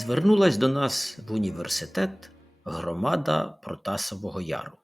Звернулась до нас в університет громада Протасового Яру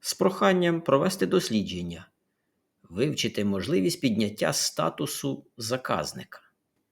з проханням провести дослідження, вивчити можливість підняття статусу заказника.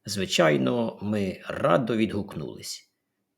Звичайно, ми радо відгукнулись.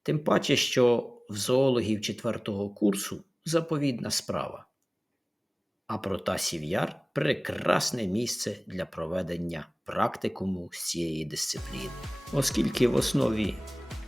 Тим паче, що в зоологів четвертого курсу заповідна справа. А Протасів Яр прекрасне місце для проведення практикуму з цієї дисципліни, оскільки в основі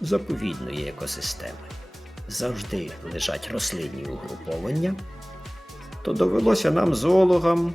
заповідної екосистеми завжди лежать рослинні угруповання, то довелося нам зоологам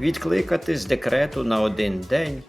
відкликати з декрету на один день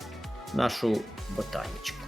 нашу ботанічку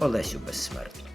Олесю Безсмертну.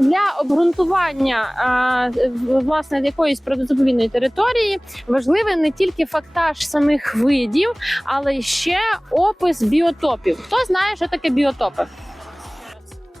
Для обґрунтування власне якоїсь природозаповідної території важливий не тільки фактаж самих видів, але ще опис біотопів. Хто знає, що таке біотопи?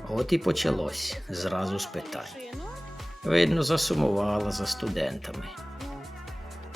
От і почалось зразу з питань. Видно, засумувала за студентами.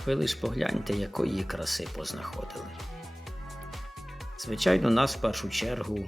Ви лиш погляньте, якої краси познаходили. Звичайно, нас в першу чергу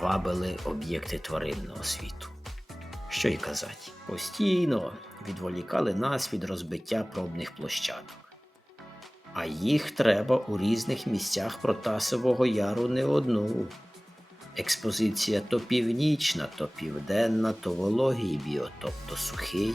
вабили об'єкти тваринного світу. Що й казати, постійно відволікали нас від розбиття пробних площадок. А їх треба у різних місцях Протасового яру не одну. Експозиція то північна, то південна, то вологий біотоп, то сухий,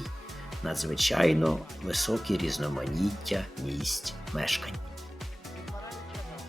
надзвичайно високі різноманіття місць мешкань.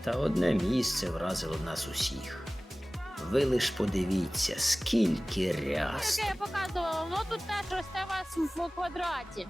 Та одне місце вразило нас усіх. Ви лиш подивіться, скільки. Яке я показувала, воно тут теж росте у вас в квадраті.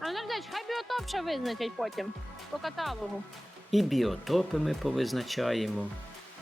А ну, Ждач, хай біотоп ще визначать потім по каталогу. І біотопи ми повизначаємо,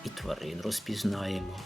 і тварин розпізнаємо,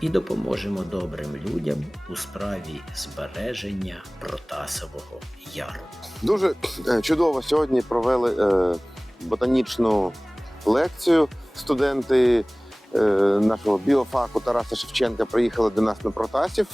і допоможемо добрим людям у справі збереження Протасового яру. Дуже е, чудово сьогодні провели е, ботанічну лекцію. Студенти е, нашого біофаку Тараса Шевченка приїхали до нас на Протасів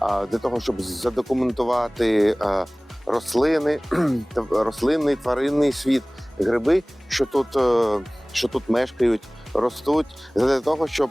для того, щоб задокументувати е, рослини, рослинний тваринний світ, гриби, що тут, е, що тут мешкають, ростуть, для того, щоб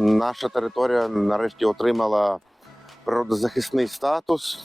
наша територія нарешті отримала природозахисний статус.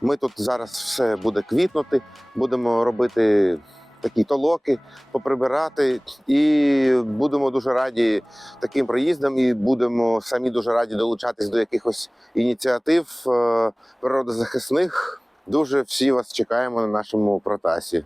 Ми тут зараз все буде квітнути, будемо робити такі толоки, поприбирати, і будемо дуже раді таким приїздам, і будемо самі дуже раді долучатись до якихось ініціатив е, природозахисних. Дуже всі вас чекаємо на нашому протасі.